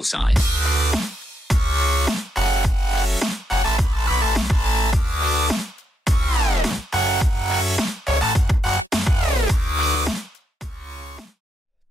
bullseye.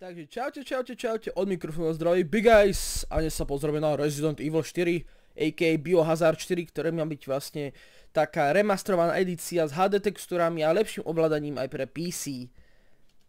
Takže čaute, čaute, čaute, od mikrofónu zdraví Big Eyes a dnes sa pozrieme na Resident Evil 4 aka Biohazard 4, ktoré má byť vlastne taká remastrovaná edícia s HD textúrami a lepším ovládaním aj pre PC.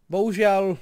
Bohužiaľ,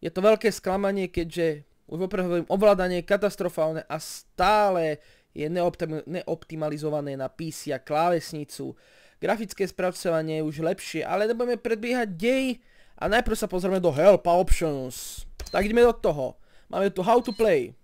je to veľké sklamanie, keďže už vopred hovorím, ovládanie katastrofálne a stále je neoptim- neoptimalizované na PC a klávesnicu. Grafické spracovanie je už lepšie, ale nebudeme predbiehať dej, a najprv sa pozrieme do Help Options. Tak ideme do toho. Máme tu How to Play.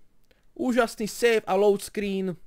Úžasný save a load screen.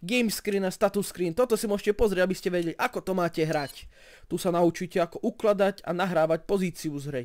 Game screen a status screen. Toto si môžete pozrieť, aby ste vedeli, ako to máte hrať. Tu sa naučíte, ako ukladať a nahrávať pozíciu z hry.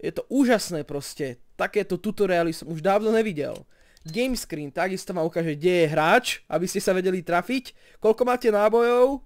Je to úžasné proste. Takéto tutoriály som už dávno nevidel. Game screen takisto vám ukáže, kde je hráč, aby ste sa vedeli trafiť, koľko máte nábojov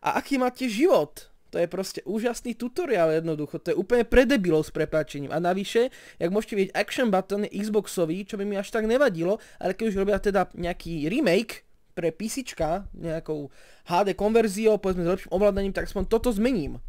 a aký máte život. To je proste úžasný tutoriál jednoducho, to je úplne pre s prepáčením. A navyše, jak môžete vidieť, action button je Xboxový, čo by mi až tak nevadilo, ale keď už robia teda nejaký remake pre PC, nejakou HD konverziou, povedzme s lepším ovládaním, tak aspoň toto zmením.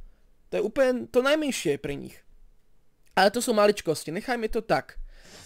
To je úplne to najmenšie pre nich. Ale to sú maličkosti, nechajme to tak.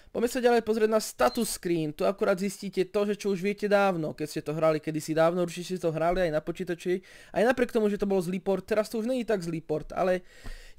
Poďme sa ďalej pozrieť na status screen. Tu akurát zistíte to, že čo už viete dávno. Keď ste to hrali kedysi dávno, určite ste to hrali aj na počítači. Aj napriek tomu, že to bol zlý port, teraz to už není tak zlý port, ale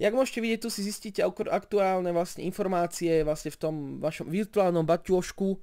jak môžete vidieť, tu si zistíte aktuálne vlastne informácie vlastne v tom vašom virtuálnom baťošku.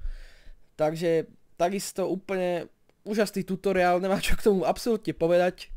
Takže takisto úplne úžasný tutoriál, nemá čo k tomu absolútne povedať.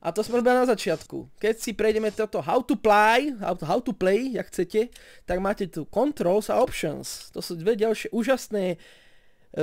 A to sme robili na začiatku. Keď si prejdeme toto how to play, how to, play, jak chcete, tak máte tu controls a options. To sú dve ďalšie úžasné e,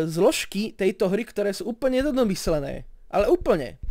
zložky tejto hry, ktoré sú úplne jednodomyslené. Ale úplne.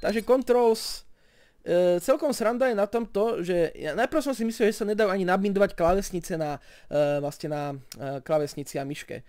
Takže controls, e, celkom sranda je na tom to, že ja najprv som si myslel, že sa nedajú ani nabindovať klávesnice na, e, vlastne na e, klávesnici a myške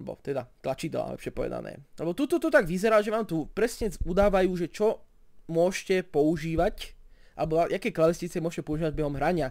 alebo teda tlačidla, lepšie povedané. Lebo tuto to tak vyzerá, že vám tu presne udávajú, že čo môžete používať, alebo aké klávesnice môžete používať behom hrania.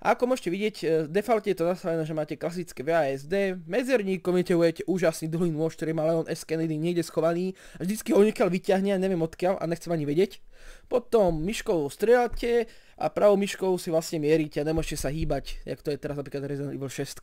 A ako môžete vidieť, e, default je to nastavené, že máte klasické VASD, medzerník komentujete úžasný dlhý nôž, ktorý má Leon S. Kennedy niekde schovaný a vždycky ho niekiaľ vyťahne neviem odkiaľ a nechcem ani vedieť. Potom myškou strieľate a pravou myškou si vlastne mierite a nemôžete sa hýbať, jak to je teraz napríklad Resident Evil 6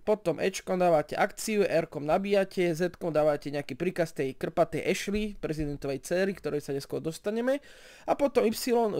potom Ečkom dávate akciu, Rkom nabíjate, Zkom dávate nejaký príkaz tej krpatej Ashley, prezidentovej céry, ktorej sa neskôr dostaneme. A potom Y,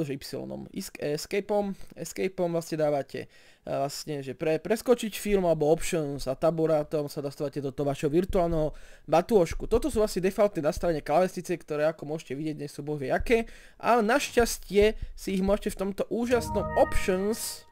že Y, Escapeom, Escapeom vlastne dávate vlastne, že pre preskočiť film alebo options a taburátom sa dostávate do toho vašho virtuálneho batúošku. Toto sú vlastne defaultné nastavenie klávesnice, ktoré ako môžete vidieť, nie sú bohvie aké, ale našťastie si ich môžete v tomto úžasnom options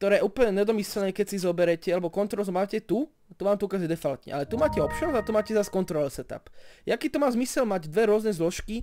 ktoré je úplne nedomyslené, keď si zoberete, alebo controls máte tu, tu vám to ukazuje defaultne, ale tu máte options a tu máte zase control setup. Jaký to má zmysel mať dve rôzne zložky,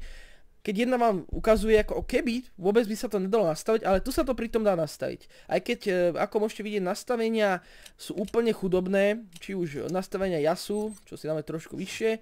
keď jedna vám ukazuje ako keby, vôbec by sa to nedalo nastaviť, ale tu sa to pritom dá nastaviť. Aj keď, e, ako môžete vidieť, nastavenia sú úplne chudobné, či už nastavenia jasu, čo si dáme trošku vyššie,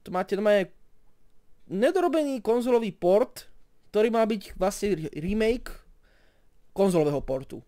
tu máte doma nedorobený konzolový port, ktorý má byť vlastne remake konzolového portu.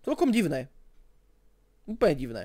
Celkom divné. Úplne divné.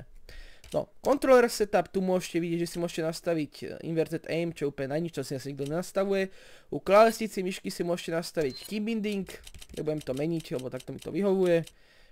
No, controller setup, tu môžete vidieť, že si môžete nastaviť eh, inverted aim, čo úplne najniž, čo si asi nikto nenastavuje. U klávesnici myšky si môžete nastaviť key binding, nebudem to meniť, lebo takto mi to vyhovuje.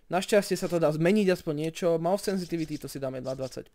Našťastie sa to dá zmeniť aspoň niečo, mouse sensitivity to si dáme 2.25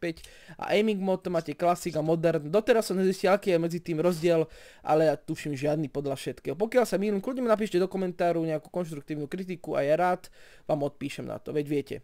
a aiming mode to máte classic a modern. Doteraz som nezistil, aký je medzi tým rozdiel, ale ja tuším žiadny podľa všetkého. Pokiaľ sa mýlim, kľudne mi napíšte do komentáru nejakú konštruktívnu kritiku a ja rád vám odpíšem na to, veď viete.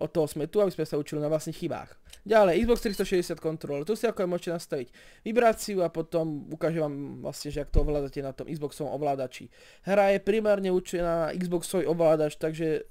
Od toho sme tu, aby sme sa učili na vlastných chybách. Ďalej, Xbox 360 controller, tu si ako aj môžete nastaviť vibráciu a potom ukážem vám vlastne, že ak to ovládate na tom Xboxovom ovládači. Hra je primárne určená na Xboxový ovládač, takže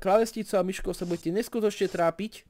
klávesnicou a myškou sa budete neskutočne trápiť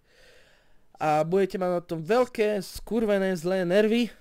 a budete mať na tom veľké, skurvené, zlé nervy.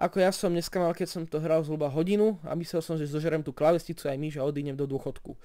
Ako ja som dneska mal, keď som to hral zhruba hodinu a myslel som, že zožerem tú klávesnicu aj myš a odídem do dôchodku.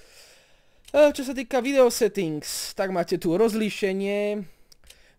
E, čo sa týka video settings, tak máte tu rozlíšenie,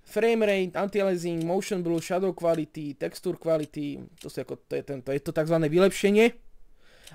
frame rate, anti-aliasing, motion blur, shadow quality, texture quality, to, sú ako, to, je, tento, je to tzv. vylepšenie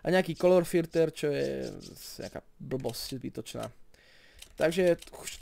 a nejaký color filter, čo je nejaká blbosť zbytočná. Takže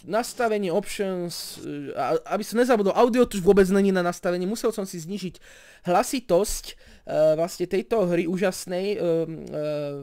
nastavenie options, e, aby som nezabudol, audio tu už vôbec není na nastavenie, musel som si znižiť hlasitosť uh, vlastne tejto hry úžasnej uh, uh,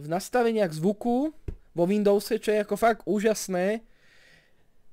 v nastaveniach zvuku vo Windowse, čo je ako fakt úžasné.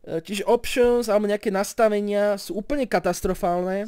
Čiže options alebo nejaké nastavenia sú úplne katastrofálne.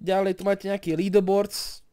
Ďalej tu máte nejaký leaderboards,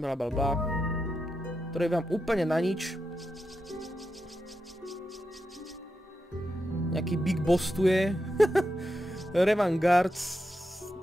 bla bla bla, ktoré vám úplne na nič. Nejaký Big Boss tu je. Revan Guards.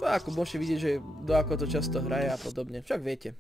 To ako môžete vidieť, že do ako to často hraje a podobne. Však viete.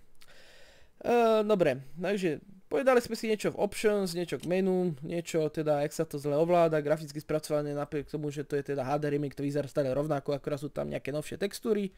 Uh, dobre, takže povedali sme si niečo v options, niečo k menu, niečo teda, jak sa to zle ovláda, graficky spracované napriek tomu, že to je teda HD remake, to vyzerá stále rovnako, akorát sú tam nejaké novšie textúry.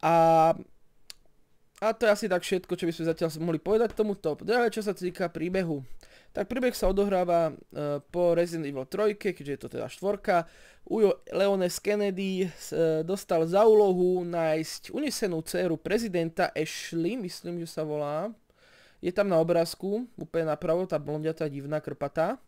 A, a to je asi tak všetko, čo by sme zatiaľ mohli povedať tomuto. Ďalej, čo sa týka príbehu. Tak príbeh sa odohráva uh, po Resident Evil 3, keďže je to teda štvorka. Ujo Leones Kennedy uh, dostal za úlohu nájsť unesenú dceru prezidenta Ashley, myslím, že sa volá. Je tam na obrázku, úplne napravo, tá blondiatá divná krpatá,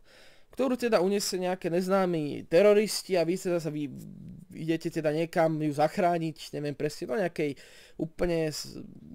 ktorú teda uniesie nejaké neznámi teroristi a vy teda sa vy idete teda niekam ju zachrániť, neviem presne, do nejakej úplne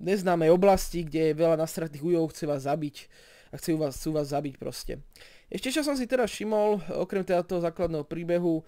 neznámej oblasti, kde je veľa nastratných ujov, chce vás zabiť a chcú vás, chcú vás zabiť proste. Ešte čo som si teraz všimol, okrem teda toho základného príbehu,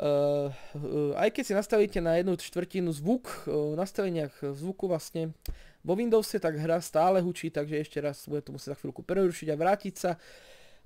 Uh, uh, aj keď si nastavíte na jednu štvrtinu zvuk, uh, nastaveniach zvuku vlastne vo Windowse, tak hra stále hučí, takže ešte raz bude to musieť za chvíľku prerušiť a vrátiť sa,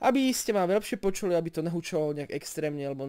aby ste ma lepšie počuli, aby to nehučalo nejak extrémne, lebo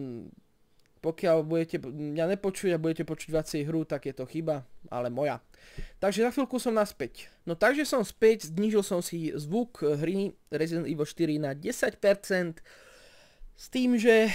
pokiaľ budete mňa nepočuť a budete počuť viacej hru, tak je to chyba, ale moja. Takže za chvíľku som naspäť. No takže som späť, znížil som si zvuk hry Resident Evil 4 na 10%, s tým, že e,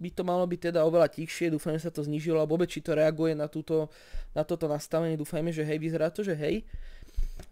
by to malo byť teda oveľa tichšie, dúfam, že sa to alebo vôbec či to reaguje na, túto, na toto nastavenie, dúfajme, že hej, vyzerá to, že hej.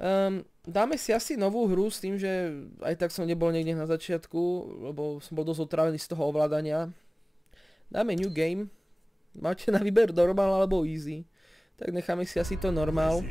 Um, dáme si asi novú hru s tým, že aj tak som nebol niekde na začiatku, lebo som bol dosť otravený z toho ovládania, Dáme new game. Máte na výber normal alebo easy. Tak necháme si asi to normal.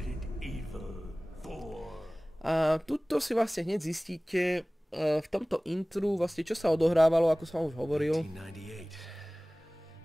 A tuto si vlastne hneď zistíte Eh, v tomto intru vlastne čo sa odohrávalo, ako som už hovoril.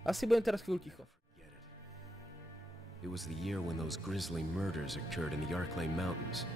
Asi budem teraz chvíľu ticho. It was the year when those grisly murders occurred in the Arklay Mountains.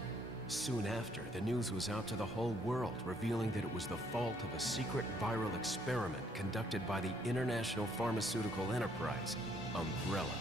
Soon after, the news was out to the whole world, revealing that it was the fault of a secret viral experiment conducted by the international pharmaceutical enterprise, Umbrella.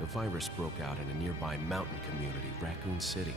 The virus broke out in a nearby mountain community, Raccoon City,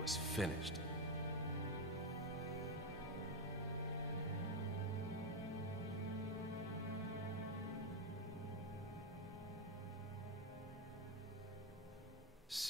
was finished.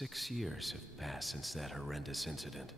Six years have passed since that horrendous incident.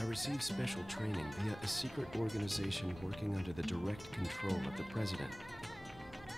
I received special training via a secret organization working under the direct control of the president.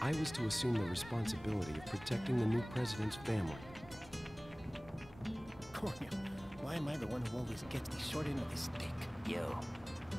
I was to assume the responsibility of protecting the new president's family. Cornel, why am I the one who always gets the short end of the stick? You,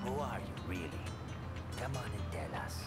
who are you really? Come on and tell us.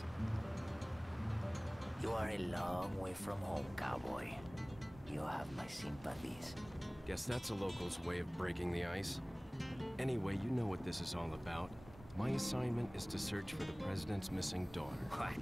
You are a long way from home, cowboy. You have my sympathies. Guess that's a local's way of breaking the ice. Anyway, you know what this is all about. My assignment is to search for the President's missing daughter. What?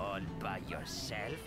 All by yourself?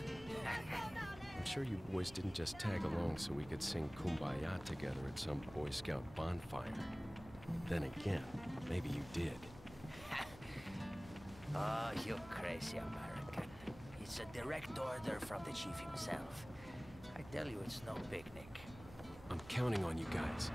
I'm sure you boys didn't just tag along so we could sing Kumbaya together at some Boy Scout bonfire. Then again, maybe you did. Oh, you crazy American. It's a direct order from the chief himself. I tell you, it's no picnic. I'm counting on you guys.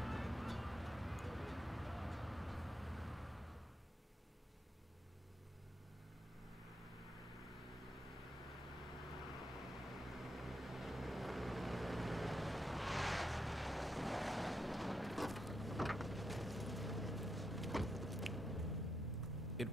It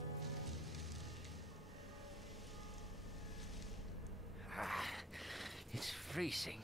It's freezing.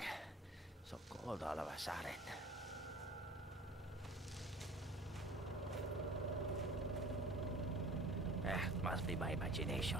So cold all of a sudden. Ah, must be my imagination.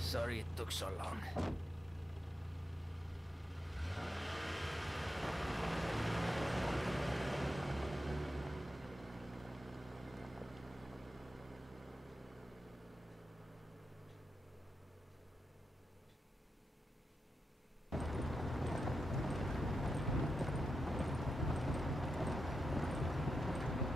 Sorry it took so long.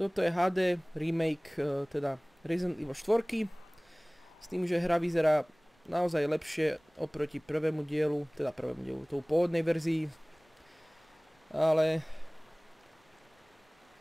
Toto je HD remake, e, teda Resident Evil 4. S tým, že hra vyzerá naozaj lepšie oproti prvému dielu, teda prvému dielu, tou pôvodnej verzii. Ale...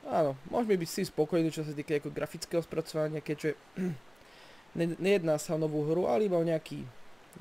Áno, môžeme byť si spokojní, čo sa týka ako grafického spracovania, keďže ne, nejedná sa o novú hru, ale iba o nejaký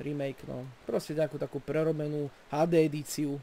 remake, no. Proste nejakú takú prerobenú HD edíciu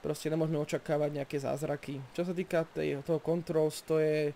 proste nemôžeme očakávať nejaké zázraky. Čo sa týka tej, toho Controls, to je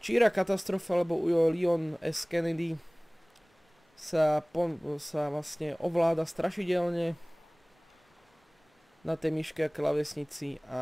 číra katastrofa, lebo Ujo Leon S. Kennedy sa, pon, sa vlastne ovláda strašidelne na tej myške a klavesnici a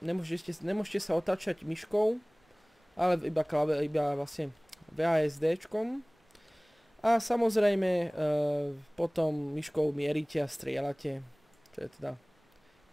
nemôžete, nemôžete sa otáčať myškou, ale iba, klave, iba vlastne VASDčkom. A samozrejme e, potom myškou mierite a strieľate, čo je teda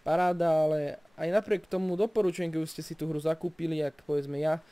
paráda, ale aj napriek tomu doporučujem, keď už ste si tú hru zakúpili, ak povedzme ja,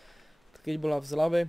keď bola v zlave,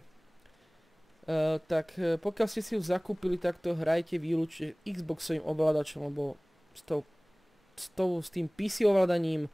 Uh, tak uh, pokiaľ ste si ju zakúpili, tak to hrajte výlučne Xboxovým ovládačom, lebo s tým PC ovládaním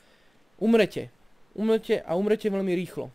umrete. Umrete a umrete veľmi rýchlo.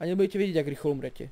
A nebudete vedieť, ak rýchlo umrete.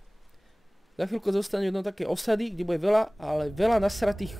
Za chvíľku zostane jedno také osady, kde bude veľa, ale veľa nasratých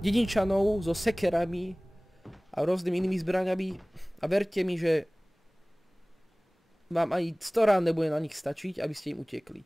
dedinčanov so sekerami a rôznymi inými zbraňami a verte mi, že vám ani 100 rán nebude na nich stačiť, aby ste im utekli.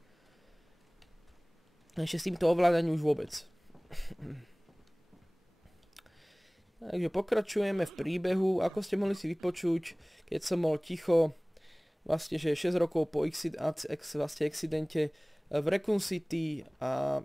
Ešte s týmto ovládaním už vôbec. Takže pokračujeme v príbehu, ako ste mohli si vypočuť, keď som bol ticho, vlastne že 6 rokov po vlastne excidente v Recon City a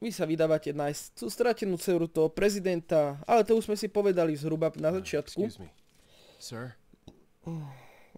vy sa vydávate nájsť tú stratenú dceru toho prezidenta, ale to už sme si povedali zhruba na začiatku. Sir?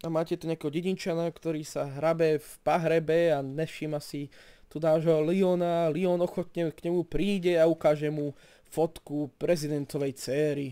A máte tu nejakého dedinčana, ktorý sa hrabe v pahrebe a nevšíma si tu nášho Leona. Leon ochotne k nemu príde a ukáže mu fotku prezidentovej céry.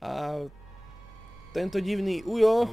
A tento divný Ujo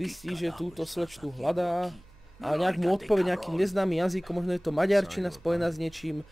zistí, že túto slečnu hľadá a nejak mu odpovie nejakým neznámym jazykom, možno je to maďarčina spojená s niečím.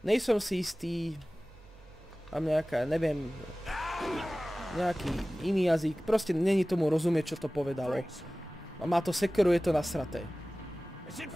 Nejsom si istý, mám nejaká, neviem, nejaký iný jazyk, proste není tomu rozumieť, čo to povedalo. A má to sekeru, je to nasraté.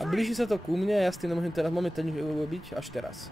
A blíži sa to ku mne a ja s tým nemôžem teraz momentálne urobiť až teraz.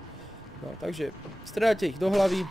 No, takže strieľate ich do hlavy.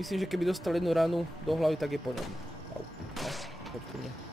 Myslím, že keby dostal jednu ranu do hlavy, tak je po ňom. Au. No, poď ku mne.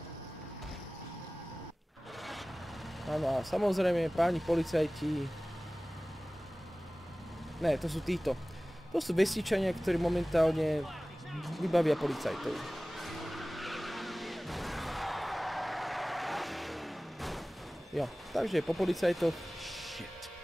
Áno a samozrejme páni policajti... Ne, to sú títo. To sú vestičania, ktorí momentálne vybavia policajtov. Jo, takže po policajtoch,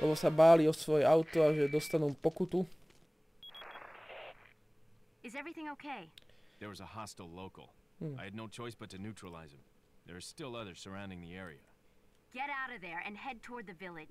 lebo sa báli o svoje auto a že dostanú pokutu. Is everything okay? There was a hostile local. Hmm. I had no choice but to neutralize him. There are still others surrounding the area.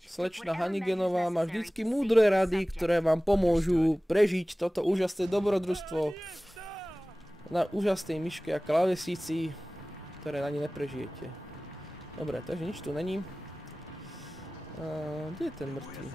Slečna Hanigenová má vždycky múdre rady, ktoré vám pomôžu prežiť toto úžasné dobrodružstvo na úžasnej myške a klávesnici, ktoré ani neprežijete. Dobre, takže nič tu není. A, kde je ten mŕtvý?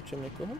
Počujem niekoho?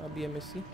Nabijeme si.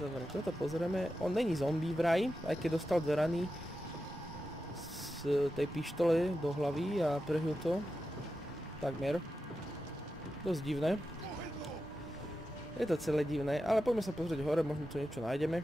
Dobre, toto pozrieme. On není zombie vraj, aj keď dostal dve rany z tej pištole do hlavy a prežil to. Takmer. Dosť divné. Je to celé divné, ale poďme sa pozrieť hore, možno tu niečo nájdeme.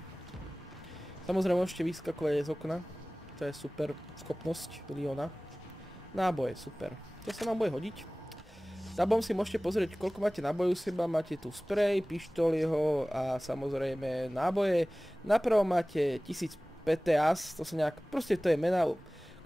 Samozrejme môžete vyskakovať aj z okna. To je super schopnosť Leona. Náboje, super. To sa nám bude hodiť. Tabom si môžete pozrieť, koľko máte nábojov u seba. Máte tu sprej, pištol jeho a samozrejme náboje. Napravo máte 1000 PTAS, to sa nejak, proste to je mena,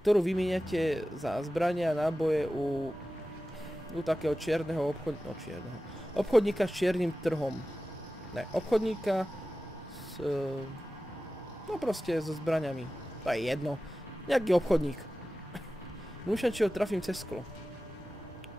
ktorú vymieňate za zbrania a náboje u, u takého čierneho obchod, no čierneho, obchodníka s čiernym trhom. Ne, obchodníka s, e, no proste so zbraniami. To je jedno. Nejaký obchodník. Dúšam, či ho trafím cez sklo.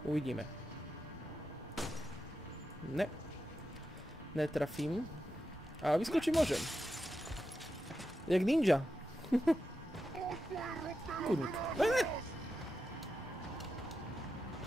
Uvidíme. Ne. Netrafím. Ale vyskočiť môžem. Jak ninja. Kurník. Ne,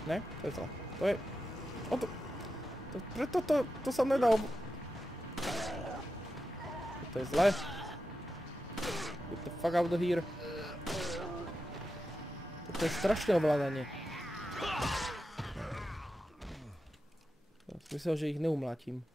ne. To je zle. To je... O to... to preto to, to sa nedá ob... To je zle. Get the fuck out of here. To je strašné ovládanie. Myslel, že ich neumlátim.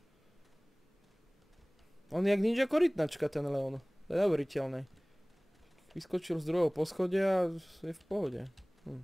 On je jak ninja korytnačka ten Leon. To je neuveriteľné. Vyskočil z druhého poschodia a je v pohode. Hm.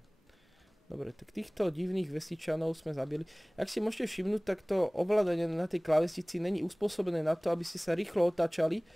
Dobre, tak týchto divných vesičanov sme zabili. Ak si môžete všimnúť, tak to ovládanie na tej klávesnici není uspôsobené na to, aby ste sa rýchlo otáčali,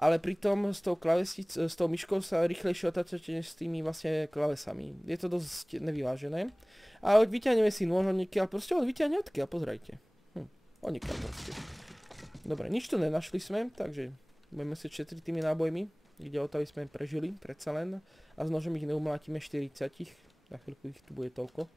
ale pritom s tou, klávesnic, s tou myškou sa rýchlejšie otáčate než s tými vlastne klávesami. Je to dosť nevyvážené. Ale vyťahneme si nôž odniekiaľ, proste on vyťahne odkiaľ, pozrajte. Hm, odniekiaľ proste. Dobre, nič tu nenašli sme, takže budeme si šetriť tými nábojmi. Ide o to, aby sme prežili, predsa len. A s nožom ich neumlátime 40. Na chvíľku ich tu bude toľko.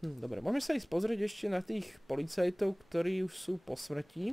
Hm, dobre, môžeme sa ísť pozrieť ešte na tých policajtov, ktorí už sú po smrti.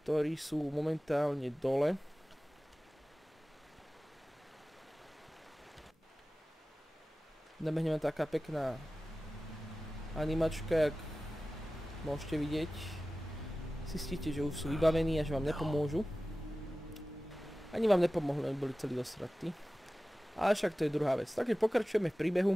Ktorí sú momentálne dole. Nabehne taká pekná animačka, jak môžete vidieť. Zistíte, že už sú vybavení a že vám nepomôžu. Ani vám nepomohli, aby boli celí dosratí. Ale však to je druhá vec. Takže pokračujeme v príbehu.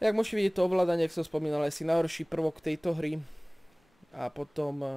Jak môžete vidieť to ovládanie, ak som spomínal, je si najhorší prvok tejto hry. A potom um,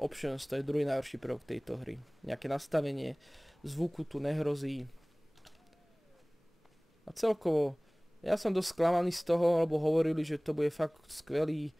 options, to je druhý najhorší prvok tejto hry. Nejaké nastavenie zvuku tu nehrozí. A celkovo, ja som dosť sklamaný z toho, lebo hovorili, že to bude fakt skvelý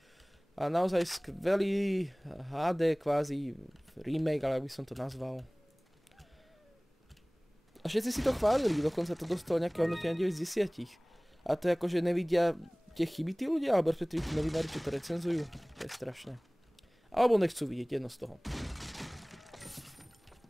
a naozaj skvelý HD kvázi remake, ale ak by som to nazval. A všetci si to chválili, dokonca to dostalo nejaké hodnotenie 9 z 10. A to je ako, že nevidia tie chyby tí ľudia, alebo respektíve tí novinári, čo to recenzujú. To je strašné. Alebo nechcú vidieť jedno z toho.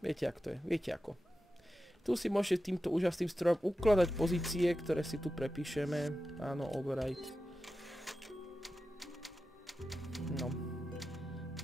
Viete, ako to je. Viete ako. Tu si môžete týmto úžasným strojom ukladať pozície, ktoré si tu prepíšeme. Áno, override. No.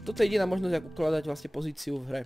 Toto je jediná možnosť, ako ukladať vlastne pozíciu v hre.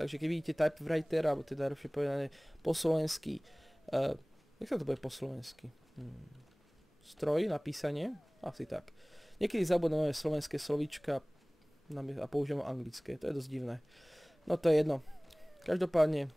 Takže keď vidíte typewriter, alebo teda lepšie povedané po slovensky, uh, jak sa to bude po slovensky? Hmm. Stroj na písanie? Asi tak. Niekedy zabudneme slovenské slovíčka a používame anglické, to je dosť divné. No to je jedno. Každopádne,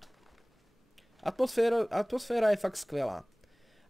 Atmosféra, atmosféra je fakt skvelá.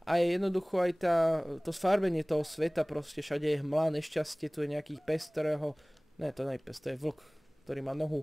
A je jednoducho aj tá, to sfarbenie toho sveta, proste všade je hmla, nešťastie, tu je nejaký pes, ktorého, ne, to nie je pes, to je vlk, ktorý má nohu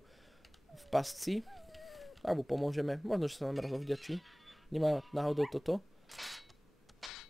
v pasci. A mu pomôžeme, možno, že sa nám raz ovďačí. Nemá náhodou toto.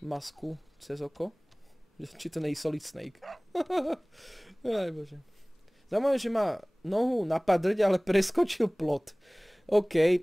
Masku cez oko. Či to nie je Solid Snake. Aj bože. Zaujímavé, že má nohu napadrť, ale preskočil plot. OK,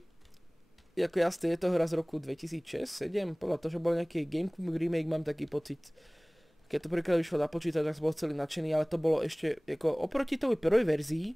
ako jasne, je to hra z roku 2006-2007, podľa toho, že bol nejaký GameCube remake, mám taký pocit. Keď to prvýkrát vyšlo na počítač, tak som bol celý nadšený, ale to bolo ešte, ako oproti tej prvej verzii,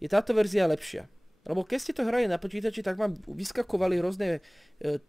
je táto verzia lepšia. Lebo keď ste to hrali na počítači, tak vám vyskakovali rôzne e,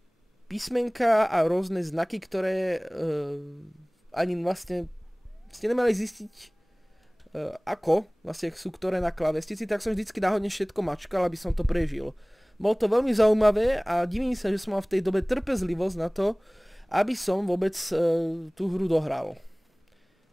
písmenka a rôzne znaky, ktoré e, ani vlastne ste nemali zistiť e, ako vlastne sú ktoré na klavestici, tak som vždycky náhodne všetko mačkal, aby som to prežil. Bolo to veľmi zaujímavé a divím sa, že som mal v tej dobe trpezlivosť na to, aby som vôbec uh, tú hru dohral.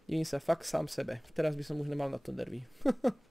Divím sa fakt sám sebe. Teraz by som už nemal na to nervy.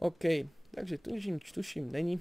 OK, takže tuším, tuším, není.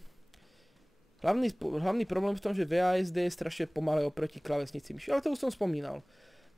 Hlavný, hlavný problém v tom, že VASD je strašne pomalé oproti klavesnici myši, ale to už som spomínal.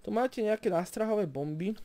Tu máte nejaké nástrahové bomby.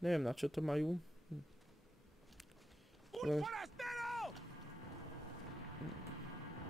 Neviem na čo to majú. Hm.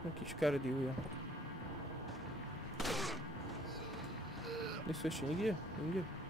Jaký škaredý ujo. Nie sú ešte nikde? Nikde?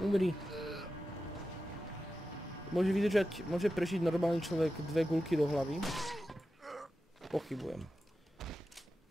Umri. Môže vydržať, môže prežiť normálny človek dve gulky do hlavy. Pochybujem.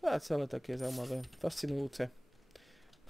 A celé také zaujímavé, fascinujúce.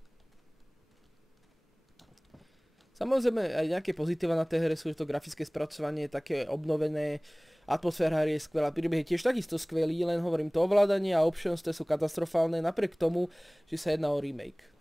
Samozrejme aj nejaké pozitíva na tej hre sú, že to grafické spracovanie je také obnovené, atmosféra hry je skvelá, príbeh je tiež takisto skvelý, len hovorím to ovládanie a options sú katastrofálne, napriek tomu, že sa jedná o remake.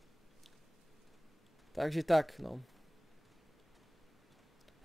Takže tak, no.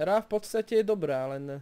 Hra v podstate je dobrá, len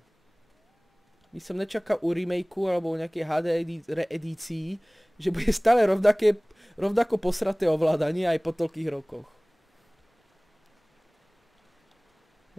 by som nečakal u remakeu alebo u nejakej HD reedícii, že bude stále rovnaké, rovnako posraté ovládanie aj po toľkých rokoch.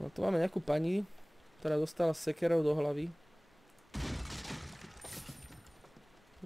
No tu máme nejakú pani, ktorá dostala sekerov do hlavy.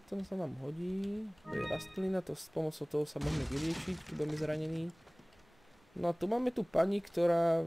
Toto sa nám hodí. To je rastlina, to s pomocou toho sa môžeme vyriešiť, keď budeme zranení. No a tu máme tu pani, ktorá...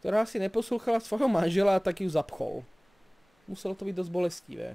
ktorá asi neposlúchala svojho manžela a tak ju zapchol. Muselo to byť dosť bolestivé.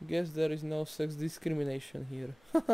Guess there is no sex discrimination here.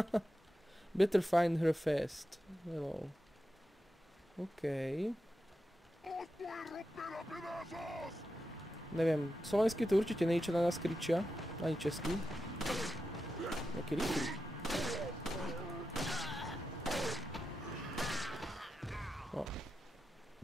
Better find her fast. Hello. OK. Neviem, slovensky to určite nie je, čo na nás kričia. Ani český. Jaký rýchly.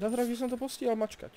Zázrak, že som to postihal mačkať.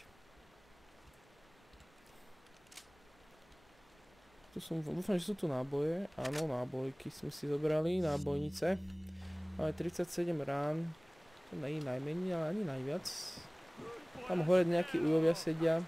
Tu som, dúfam, že sú tu náboje. Áno, nábojky sme si zobrali, nábojnice. Máme 37 rán. To nie je najmenej, ale ani najviac. Tam hore nejakí ujovia sedia.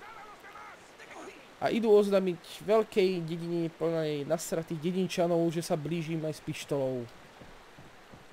A idú oznámiť veľkej dedine plnej nasratých dedinčanov, že sa blížim aj s pištolou.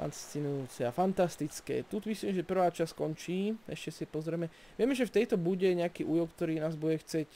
Fascinujúce a fantastické. Tu myslím, že prvá časť končí. Ešte si pozrieme. Vieme, že v tejto bude nejaký ujo, ktorý nás bude chceť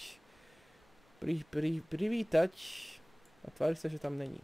pri, pri, privítať. A tvári sa, že tam není.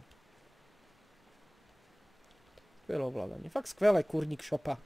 Skvelé ovládanie. Fakt skvelé kurník šopa.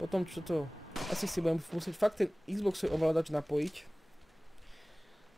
Potom čo to... Asi si budem musieť fakt ten Xboxový ovládač napojiť.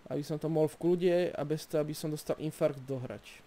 Aby som to mohol v kľude a bez toho, aby som dostal infarkt dohrať.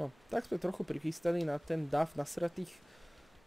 No, tak sme trochu prichystaní na ten dav nasratých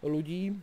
ľudí.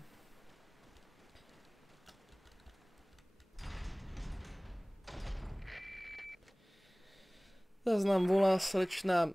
Zas nám volá slečna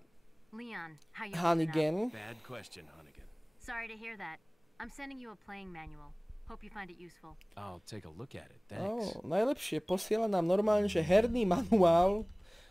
Leon, how you holding up? Hannigan. Bad question, Hunnigan. Sorry to hear that. I'm sending you a playing manual. Hope you find it useful. I'll take a look at it, Oh, thanks. najlepšie, posiela nám normálne, že herný manuál,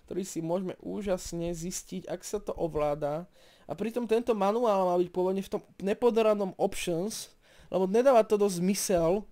ktorý si môžeme úžasne zistiť, ak sa to ovláda. A pritom tento manuál má byť pôvodne v tom nepodaranom options, lebo nedáva to dosť zmysel.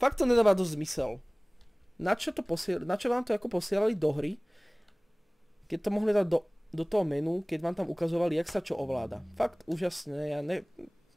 Fakt to nedáva dosť zmysel. Na čo, to posiel, na čo vám to ako posielali do hry, keď to mohli dať do do toho menu, keď vám tam ukazovali, jak sa čo ovláda. Fakt úžasné, ja ne,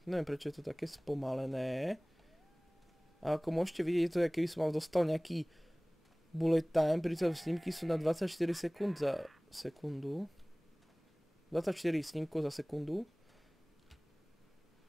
neviem prečo je to také spomalené. A ako môžete vidieť, je to, keby som mal dostal nejaký bullet time, pritom snímky sú na 24 sekúnd za sekundu. 24 snímkov za sekundu.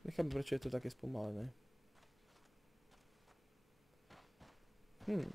Nechápem, prečo je to také spomalené. Hm.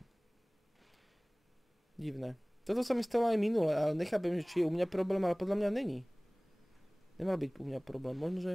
Divné. Toto sa mi stalo aj minule, ale nechápem, či je u mňa problém, ale podľa mňa není. Nemal byť u mňa problém. Možno, že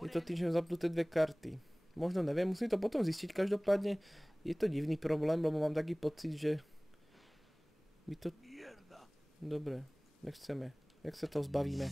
je to tým, že mám zapnuté dve karty. Možno neviem, musím to potom zistiť. Každopádne je to divný problém, lebo mám taký pocit, že by to... Dobre, nechceme. Jak sa to zbavíme?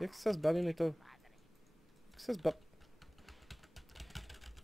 Jak sa zbavíme to... Jak sa zba...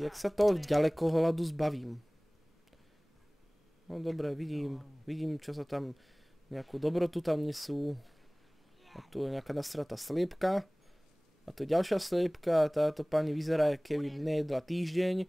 Jak sa to ďalekohľadu zbavím? No dobre, vidím, vidím čo sa tam, nejakú dobrotu tam nesú. A tu je nejaká nasratá sliepka. A tu je ďalšia sliepka táto pani vyzerá, keby nejedla týždeň.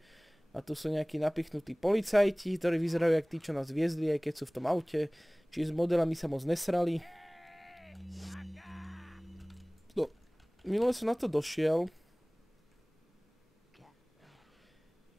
A tu sú nejakí napichnutí policajti, ktorí vyzerajú jak tí, čo nás viezli, aj keď sú v tom aute. Čiže s modelami sa moc nesrali. No, minule som na to došiel.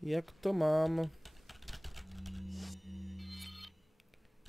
Jak to mám?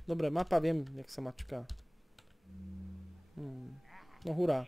Dobre, mapa viem, jak sa mačká. Hmm. No hurá.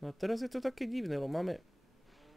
No a teraz je to také divné, lebo máme...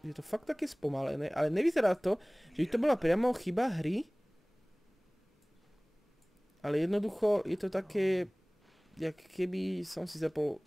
Je to fakt také spomalené, ale nevyzerá to, že by to bola priamo chyba hry. Ale jednoducho je to také, jak keby som si zapol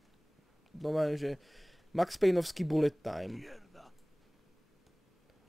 doma, že Max Payneovský bullet time.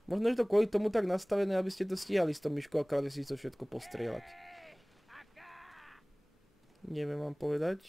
Možno, že to kvôli tomu tak nastavené, aby ste to stíhali s tom myškou a klávesnicou všetko postrieľať. Neviem vám povedať.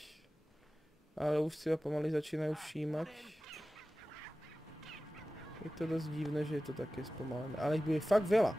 Ale už si ho pomaly začínajú všímať. Je to dosť divné, že je to také spomalené. Ale ich bude fakt veľa.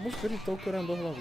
Komu škrtí toľko rán do hlavy?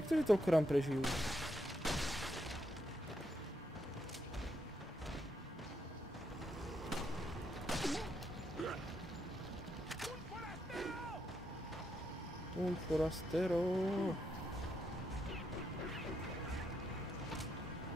Niektorí toľko rán prežijú. Un forastero.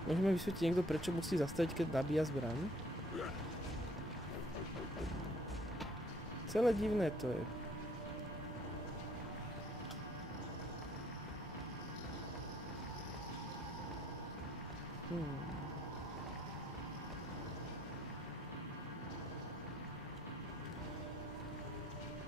Môžeme vysvetliť niekto, prečo musí zastaviť, keď nabíja zbraň? Celé divné to je. Hmm.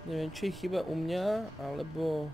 Neviem, či je chyba u mňa, alebo...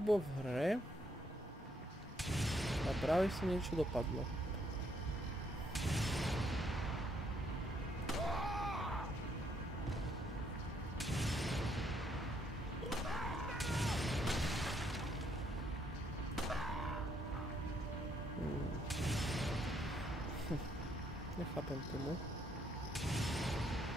Alebo v hre. A práve si niečo dopadlo.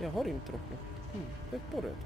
Ja horím trochu. Hm, to je v poriadku.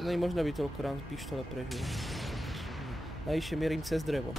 No i možno by toľko rán z pištole prežil. Najvyššie mierím cez drevo.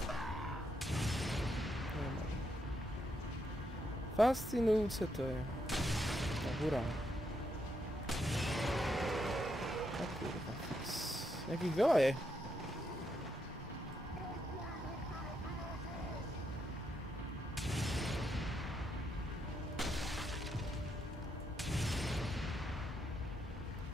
Fascinujúce to je. No hurá. Nejakých veľa je.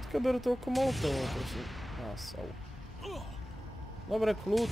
Odkiaľ berú toľko molotovov, prosím? Násau. Dobre, kľud.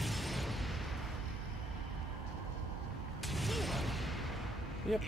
Jep.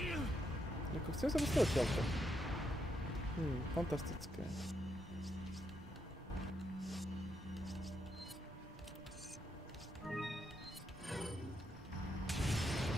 Ako chcem sa dostať odtiaľto. Hmm, fantastické.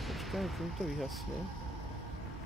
Počkaj, kým to vyhasne.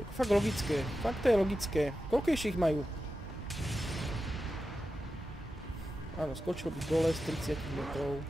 Je fakt logické, fakt to je logické. Koľko majú? Áno, skočil by dole z 30 metrov.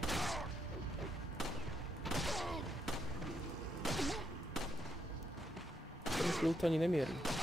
Myslím, to ani nemierí.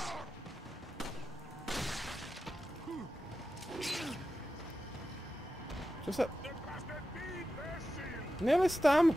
Nelez tam!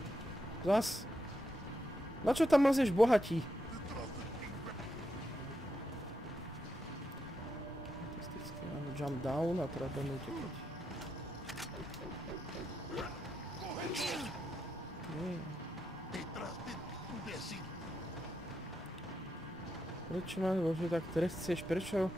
Zas. Na čo tam lezeš bohatí? Fantastické, áno, jump down a teda budeme utekať. Prečo ma, bože, tak trest chceš? Prečo?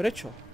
Prečo?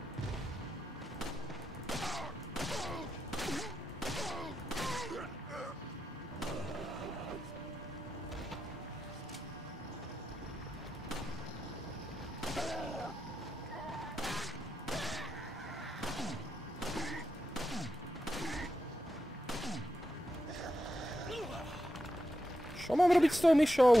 Čo mám robiť s tou myšou?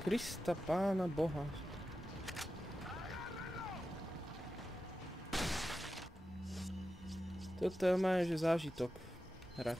Krista pána boha. Toto je má že zážitok. Hrať.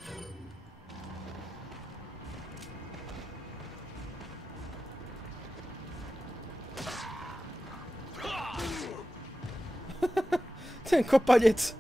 Ten kopadec.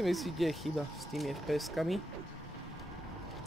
Musím zistiť, kde je chyba s tými FPS-kami.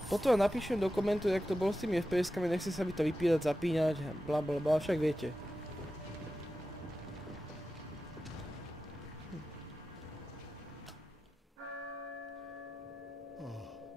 Potom vám napíšem do komentu, jak to bolo s tými FPS-kami, nechce sa mi to vypínať, zapíňať, bla bla bla, však viete.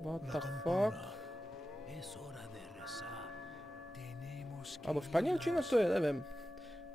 What the fuck? Alebo španielčina to je, neviem.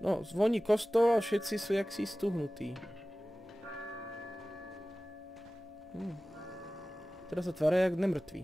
No, zvoní kostol a všetci sú jak si stuhnutí. Hm. Teraz sa tvária jak nemrtví.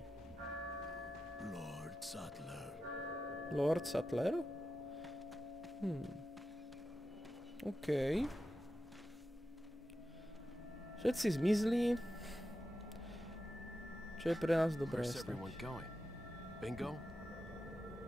Lord Sattler. Lord Sattler? Hm. OK. Všetci zmizli. Čo je pre nás dobré? Bingo?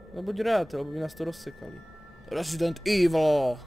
No buď rád, lebo by nás to rozsekali. Resident Evil!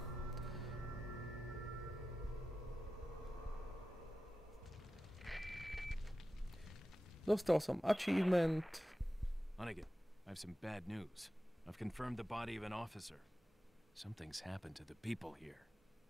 Dostal som achievement. Hunnigan, I have some bad news. I've confirmed the body of an officer. Something's happened to the people here.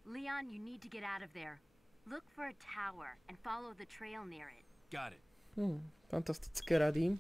Leon, you need to get out of there. Look for a tower and follow the trail near it. Got it. Hm, fantastické rady.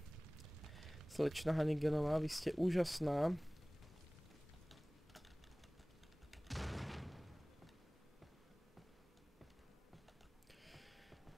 Slečna Hanigenová, vy ste úžasná.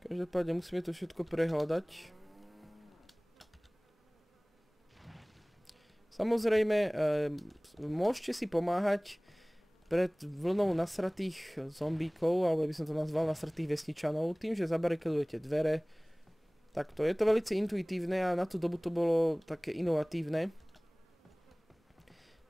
Každopádne musíme to všetko prehľadať. Samozrejme, e, môžete si pomáhať pred vlnou nasratých zombíkov, alebo by som to nazval nasratých vesničanov, tým, že zabarikadujete dvere, Takto, je to veľmi intuitívne a na tú dobu to bolo také inovatívne.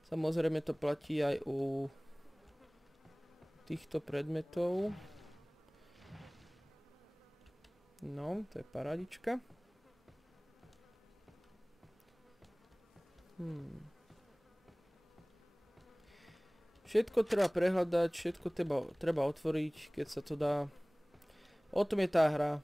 Samozrejme to platí aj u týchto predmetov. No, to je paradička. Hmm. Všetko treba prehľadať, všetko treba, otvoriť, keď sa to dá. O tom je tá hra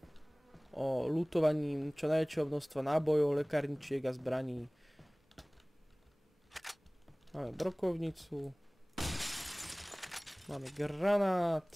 o lutovaní čo najväčšieho množstva nábojov, lekárničiek a zbraní. Máme brokovnicu. Máme granát.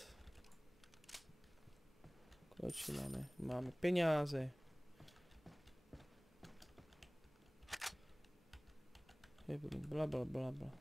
Konečne máme, máme peniaze. Bla bla bla bla.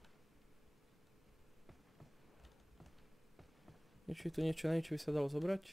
Niečo tu niečo na niečo by sa dalo zobrať?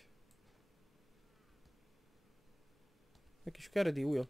Taký škaredý ujo.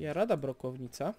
Ja rada brokovnica.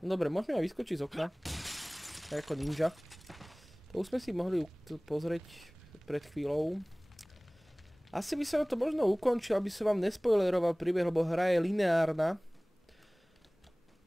Dobre, môžeme aj vyskočiť z okna. Tak ako ninja. To už sme si mohli pozrieť pred chvíľou. Asi by som to možno ukončil, aby som vám nespoileroval príbeh, lebo hra je lineárna.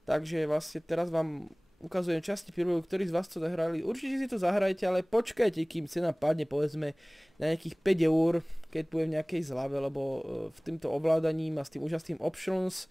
Takže vlastne teraz vám ukazujem časti príbehu, ktorí z vás to zahrali. Určite si to zahrajte, ale počkajte, kým cena padne povedzme na nejakých 5 eur, keď budem v nejakej zlave, lebo e, v týmto ovládaním a s tým úžasným options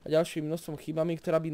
a ďalším množstvom chybami, ktorá by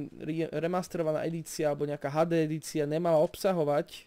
remasterovaná edícia alebo nejaká HD edícia nemala obsahovať,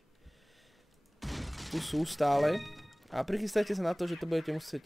tu sú stále. A prichystajte sa na to, že to budete musieť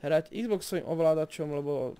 hrať Xboxovým ovládačom, lebo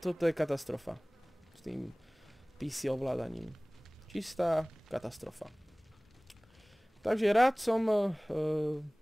toto je katastrofa s tým PC ovládaním čistá katastrofa. Takže rád som uh,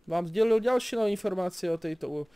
vám zdelil ďalšie nové informácie o tejto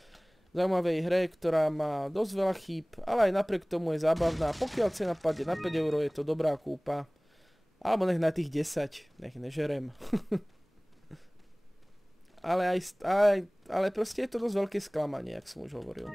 zaujímavej hre, ktorá má dosť veľa chýb, ale aj napriek tomu je zábavná. Pokiaľ cena padne na 5 eur, je to dobrá kúpa. Alebo nech na tých 10, nech nežerem. ale, aj, aj, ale proste je to dosť veľké sklamanie, jak som už hovoril.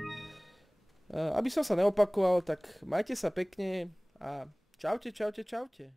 Uh, aby som sa neopakoval, tak majte sa pekne a čaute, čaute, čaute.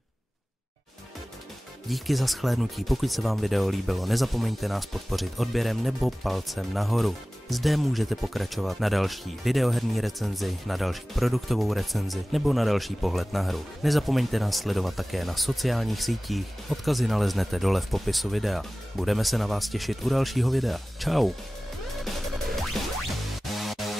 Díky za shlédnutí, pokud se vám video líbilo, nezapomeňte nás podpořit odběrem nebo palcem nahoru. Zde můžete pokračovat na další videoherní recenzi, na další produktovou recenzi nebo na další pohled na hru. Nezapomeňte nás sledovat také na sociálních sítích, odkazy naleznete dole v popisu videa. Budeme se na vás těšit u dalšího videa. Ciao.